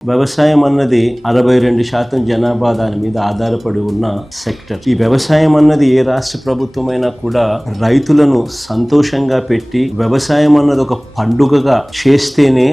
వ్యవసాయం అన్నది అరవై రెండు శాతం జనాభా దాని మీద ఆధారపడి ఉన్న సెక్టర్. ఈ వ్యవసాయం అన్నది ఏ రాష్ట్ర ప్రభుత్వమైనా కూడా రైతులను సంతోషంగా పెట్టి వ్యవసాయం అన్నది ఒక పండుగగా చేస్తేనే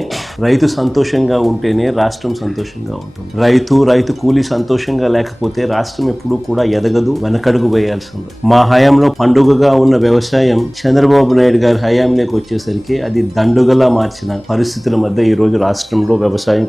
రైతు సంతోషంగా ఉంటేనే రాష్ట్రం సంతోషంగా ఉంటుంది. రైతు రైతు కూలీ సంతోషంగా లేకపోతే రాష్ట్రం ఎప్పుడూ కూడా ఎదగదు వెనకడుగు వేయాల్సింది మా హయాంలో పండుగగా ఉన్న వ్యవసాయం చంద్రబాబు నాయుడు గారి హయాంలోకి వచ్చేసరికి అది దండుగలా మార్చిన పరిస్థితుల మధ్య ఈరోజు రాష్ట్రంలో వ్యవసాయం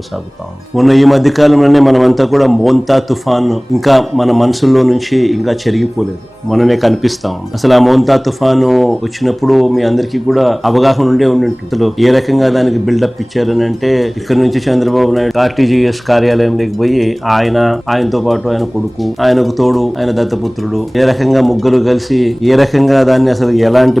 కొనసాగుతా ఉంది మొన్న ఈ మధ్య కాలంలోనే మనమంతా కూడా మోంతా తుఫాన్ ఇంకా మన మనసుల్లో నుంచి ఇంకా చెరిగిపోలేదు. మననే కనిపిస్తా ఉంది. అసలు ఆ మోంతా తుఫాను వచ్చినప్పుడు మీ అందరికీ కూడా అవగాహన ఉండే ఉండి అసలు ఏ రకంగా దానికి బిల్డప్ ఇచ్చారని అంటే ఇక్కడ నుంచి చంద్రబాబు నాయుడు ఆర్టీజీఎస్ కార్యాలయంలోకి పోయి ఆయన ఆయనతో పాటు ఆయన కొడుకు ఆయనకు తోడు ఆయన దత్తపుత్రుడు ఏ రకంగా ముగ్గురు కలిసి ఏ రకంగా దాన్ని అసలు ఎలాంటి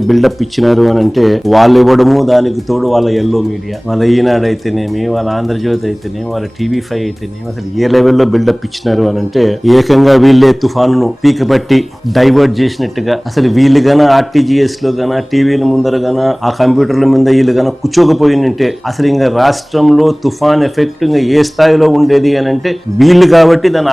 బిల్డప్ ఇచ్చినారు అని అంటే వాళ్ళు ఇవ్వడము దానికి తోడు వాళ్ళ ఎల్లో మీడియా. వాళ్ళ ఈనాడు అయితేనేమి వాళ్ళ ఆంధ్రజ్యోతి అయితేనేమి వాళ్ళ టీవీ ఫైవ్ అయితేనేమి అసలు ఏ లెవెల్లో బిల్డప్ ఇచ్చినారు అని అంటే ఏకంగా వీళ్ళే తుఫాను ను పీకబట్టి డైవర్ట్ చేసినట్టుగా అసలు వీళ్ళు గన ఆర్టీజీఎస్లో గన టీవీల ముందర గన ఆ కంప్యూటర్ల మీద వీళ్ళు గన కూర్చోకపోయినంటే అసలు ఇంకా రాష్ట్రంలో తుఫాన్ ఎఫెక్ట్ ఇంకా ఏ స్థాయిలో ఉండేది అని అంటే వీళ్ళు కాబట్టి దాన్ని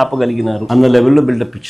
ఆపగలిగినారు అన్న లెవెల్లో బిల్డప్ ఇచ్చినారు